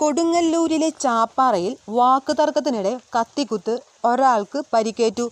കൊടുങ്ങല്ലൂരിലെ ചാപ്പാറയിൽ വാക്കുതർക്കത്തിനിടെ കത്തിക്കുത്ത് ഒരാൾക്ക് പരിക്കേറ്റു.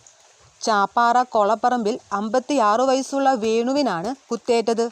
ചാപ്പാറ കൊളപ്പറമ്പിൽ അമ്പത്തിയാറ് വയസ്സുള്ള വേണുവിനാണ് കുത്തേറ്റത്.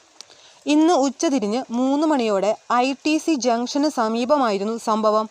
ഇന്ന് ഉച്ചതിരിഞ്ഞ് മൂന്ന് മണിയോടെ ഐ ടി സി ജംഗ്ഷന് സമീപമായിരുന്നു സംഭവം.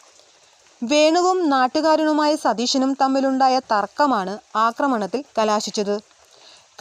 വേണുവും നാട്ടുകാരനുമായ സതീശനും തമ്മിലുണ്ടായ തർക്കമാണ് ആക്രമണത്തിൽ കലാശിച്ചത്.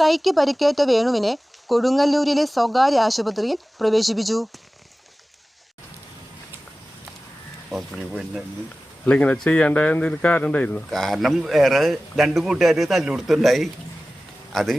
കൈക്ക് പരിക്കേറ്റ വേണുവിനെ കൊടുങ്ങല്ലൂരിലെ സ്വകാര്യ ആശുപത്രിയിൽ പ്രവേശിപ്പിച്ചു. ഹോസ്പിറ്റലിൽ പോയിട്ടുണ്ടായിരുന്നു അല്ല ഇങ്ങനെ ചെയ്യേണ്ട എന്തെങ്കിലും കാരണം ഉണ്ടായിരുന്നു? കാരണം വേറെ രണ്ട് കൂട്ടുകാർ തല്ലുകൊടുത്തുണ്ടായി. അത്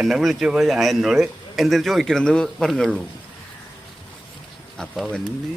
എന്നെ വിളിച്ചപ്പോൾ ഞാൻ എന്നോട് എന്തെങ്കിലും ചോദിക്കണമെന്ന് പറഞ്ഞുള്ളൂ. അപ്പോൾ അവന്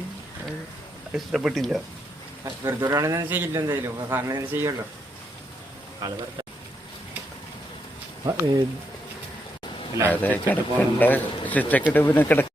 ഇഷ്ടപ്പെട്ടില്ല. വെറുതെ ചെയ്യില്ല എന്തായാലും. കാരണം അതെ കിടക്കേണ്ട. ശിക്ഷക്കിട്ട് പിന്നെ കിടക്ക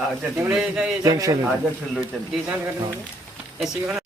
జంక్షన్ జంక్షన్ ఎస్సీ కూడా